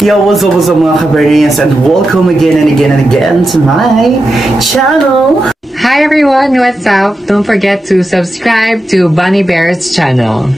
Yo, what's up, what's up mga kabarians and welcome again and again and again to my channel. Hi everyone, what's up? Don't forget to subscribe to Barney Bear's channel.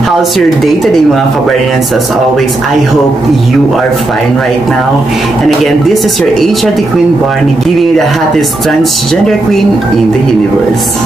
How's your day today mga kabarians? As always, I hope you are fine right now. And again, this is your HRT Queen Barney giving you the hottest transgender queen in the universe.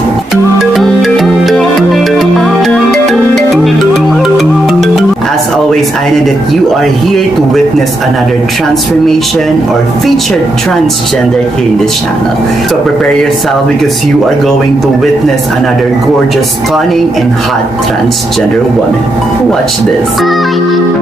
As always, I know that you are here to witness another transformation or featured transgender here in this channel. So prepare yourself because you are going to witness another gorgeous, stunning, and hot transgender woman. Watch this.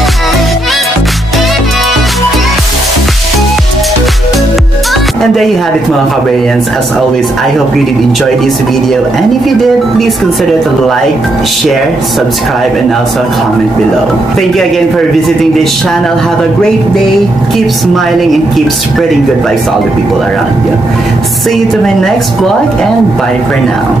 And there you have it mga kabarians. As always, I hope you did enjoy this video. And if you did, please consider to like, share, subscribe, and also comment below. Thank you again for visiting this channel. Have a great day. Keep smiling and keep spreading good vibes to all the people around you. See you to my next vlog and bye for now.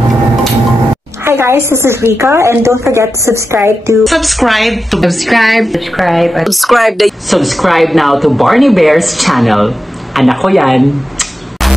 Hi guys, this is Rikki and don't forget to subscribe to subscribe to Subscribe, subscribe, subscribe the subscribe now to Barney Bear's channel. Anak ko yan.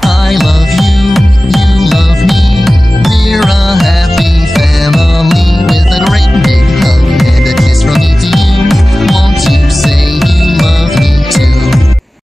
I'm a